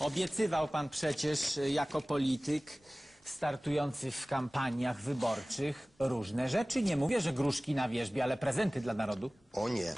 Obiecywał pan przecież y, jako polityk startujący w kampaniach wyborczych różne rzeczy. Nie mówię, że gruszki na wierzbie, ale prezenty dla narodu. O nie.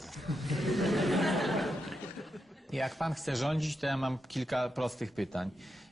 Jak pan chce rządzić, to ja mam kilka prostych pytań.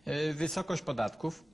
Y, Wysokość podatków,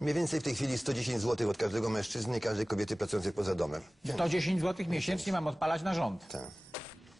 Mniej więcej w tej chwili 110 zł od każdego mężczyzny i każdej kobiety pracującej poza domem. 110 zł miesięcznie mam odpalać na rząd. Tak.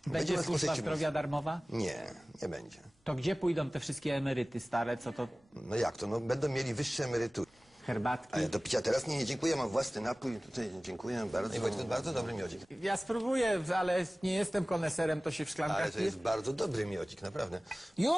Będzie was służba koszyć zdrowia darmowa? Nie, nie będzie. To gdzie pójdą te wszystkie emeryty stare, co to No jak to? No będą mieli wyższe emerytury. herbatki? Ale do picia teraz nie, nie dziękuję, mam własny napój. Tutaj dziękuję bardzo. I jest bardzo dobry miodzik. Ja spróbuję, ale nie jestem koneserem, to się w szklankach Ale to jest bardzo dobry miodzik, naprawdę. Ju!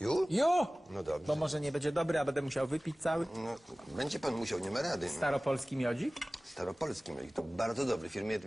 Ju? Ju! No dobrze. Bo może nie będzie dobry, a będę musiał wypić cały No, będzie pan musiał, nie ma rady. staropolski miodzik. Staropolski miodzik, to bardzo dobry. Firmie...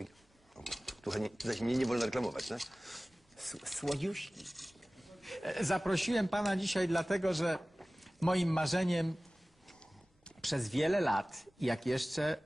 Tu, nie, tutaj się nie, wolno reklamować, no? S- Słodziuśki. E, Zaprosiłem pana dzisiaj dlatego, że moim marzeniem przez wiele lat, jak jeszcze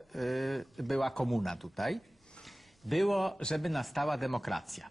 y, była komuna tutaj, było, żeby nastała demokracja.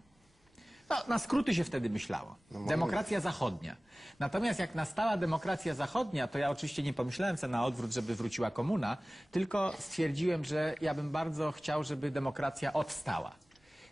No, na skróty się wtedy myślało. Demokracja zachodnia. Natomiast jak nastała demokracja zachodnia, to ja oczywiście nie pomyślałem sobie na odwrót, żeby wróciła komuna, tylko stwierdziłem, że ja bym bardzo chciał, żeby demokracja odstała.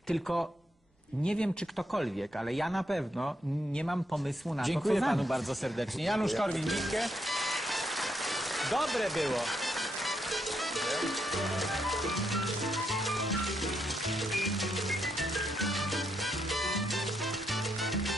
Tylko nie wiem, czy ktokolwiek, ale ja na pewno nie mam pomysłu na Dziękuję to, co panu bardzo serdecznie. Janusz Korwin-Mikke. Dobre było.